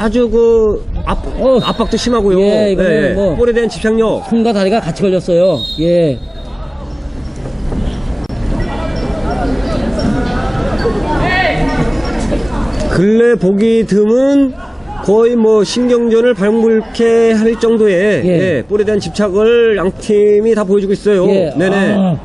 아주 그 압, 어. 압박도 심하고요. 예, 이거는 뭐- 볼에 대한 집착력. 손과 다리가 같이 걸렸어요. 예. 근래 보기 드문 거의 뭐 신경전을 발굴케 할 정도의 예. 예, 볼에 대한 집착을 양 팀이 다 보여주고 있어요. 예. 네네. 아.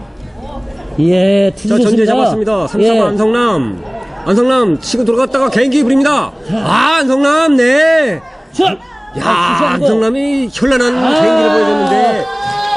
예, 자, 전제 좋습니다. 잡았습니다. 3, 4번 예. 안성남. 안성남 치고 들어갔다가 개인기 부립니다. 아, 안성남, 네. 자, 야, 아, 안성남이 현란한 아. 개인기를 보여줬는데.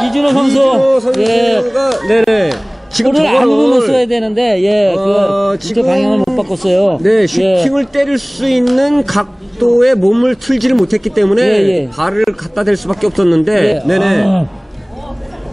이준호 선수. 예. 선수가, 네네. 지금 볼을 안으로 써야 되는데, 예, 어, 그, 지금- 지금 방향을 못 바꿨어요. 네, 예. 슈팅을 때릴 수 있는 각도의 몸을 틀지를 못했기 때문에 예, 예. 발을 갖다 댈 수밖에 없었는데, 예. 네네. 아.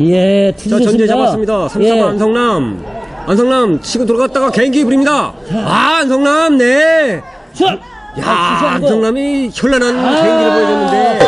예, 투지 자, 전제. 잡았습니다. 3, 4번 예. 안성남. 안성남 치고 들어갔다가 개인기 부립니다. 아, 안성남, 네. 자, 야, 아, 안성남이 현란한 아. 개인기를 보여줬는데,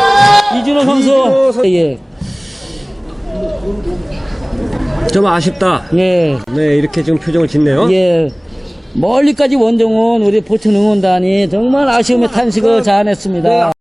이준호 선수. 선- 예, 좀 아쉽다. 예, 네, 이렇게 지금 표정을 짓네요. 예. 멀리까지 원정은 우리 보천 응원단이 정말 아쉬움의 탄식을 자아냈습니다.